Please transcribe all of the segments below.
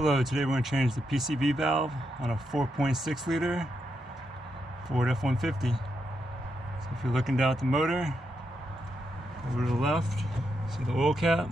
Hello, today we're going to change the PCV valve on a 4.6 liter Ford F-150. So if you're looking down at the motor, over to the left, see the oil cap.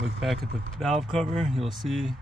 Look back at the valve cover, you'll see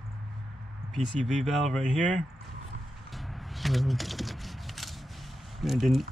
the PCV valve right here. So, I'm going to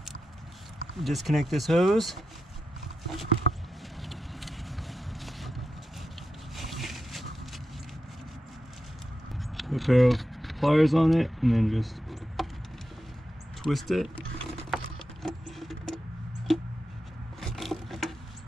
disconnect this hose. A pair of pliers on it and then just twist it.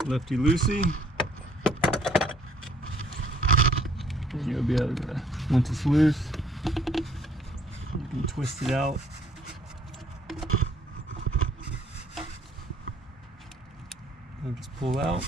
Lefty loosey. And you'll be able to, once it's loose, you can twist it out. And just pull out.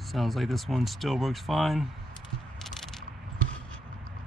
Sounds like this one still works fine.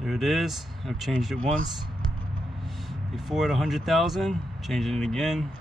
There it is. I've changed it once before at 100,000. Changing it again.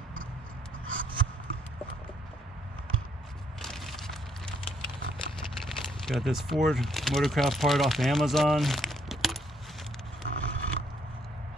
Got this Ford Motorcraft part off of Amazon.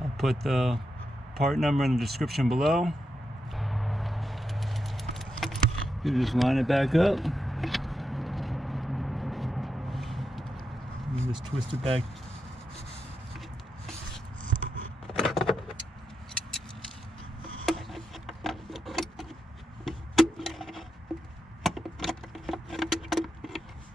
I'll put the part number in the description below. You just line it back up. And just twist it back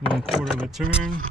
one quarter of a turn.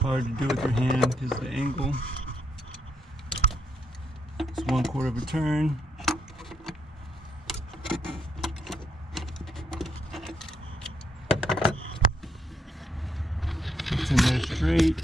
Hard to do with your hand because the angle. It's one quarter of a turn. It's in there straight.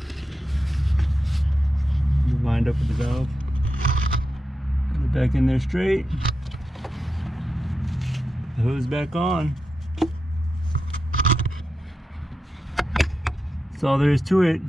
You're lined up with the valve. Put it back in there straight the hose back on. That's all there is to it.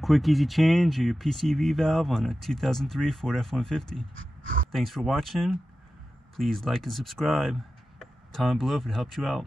Quick, easy change of your PCV valve on a 2003 Ford F-150. Thanks for watching. Please like and subscribe. Comment below if it helped you out.